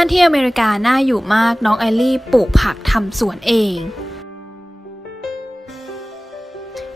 บ้านที่อเมริกาน่าอยู่มากน้องไอรี่ปลูกผักทำสวนเอง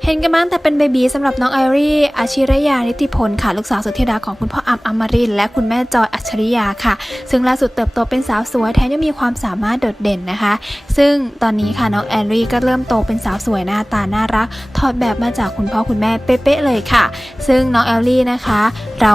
เห็นกันมาตั้งแต่เป็นเบบีสำหรับน้องไอรี่อาชิรยานิติพลค่ะ ลูกสาวสุดที่รักของคุณพ่ออัมอมรินและคุณแม่จอยอัจฉริยาค่ะ ซึ่งล่าสุดเติบโตเป็นสาวสวยแถมยังมีความสามารถโดดเด่นนะคะ ซึ่งตอนนี้ค่ะน้องแอรี่ก็เริ่มโตเป็นสาวสวยหน้าตาน่ารักถอดแบบมาจากคุณพ่อคุณแม่เป๊ะๆเลยค่ะ ซึ่งน้องแอลลี่นะคะ เรา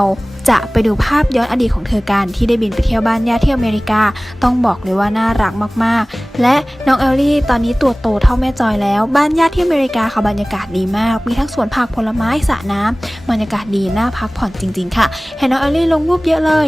จะไปดูภาพย้อนอดีตของเธอกันที่ได้บินไปเที่ยวบ้านญาติที่อเมริกา ต้องบอกเลยว่าน่ารักมากๆ และน้องเอลลี่ตอนนี้ตัวโตเท่าแม่จอยแล้ว บ้านญาติที่อเมริกาค่ะบรรยากาศดีมาก มีทั้งสวนผักผลไม้สระน้ำบรรยากาศดีน่าพักผ่อนจริง ๆ ค่ะ เห็นน้องเอลลี่ลงรูปเยอะเลย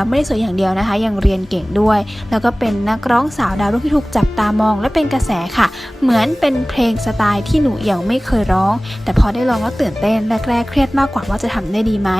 มไม่ได้สวยอย่างเดียวนะคะ ยังเรียนเก่งด้วย แล้วก็เป็นนักร้องสาวดาวรุ่งที่ถูกจับตามอง และเป็นกระแสค่ะ เหมือนเป็นเพลงสไตล์ที่หนูยังไม่เคยร้อง แต่พอได้ลองแล้วตื่นเต้นแรกๆเครียดมากกว่าว่าจะทำได้ดีไหม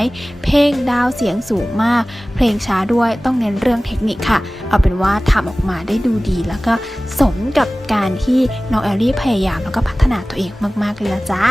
เพลงดาวเสียงสูงมาก เพลงช้าด้วยต้องเน้นเรื่องเทคนิคค่ะ เอาเป็นว่าทำออกมาได้ดูดี แล้วก็สมกับการที่น้องแอลลี่พยายามแล้วก็พัฒนาตัวเองมากๆเลยละจ้า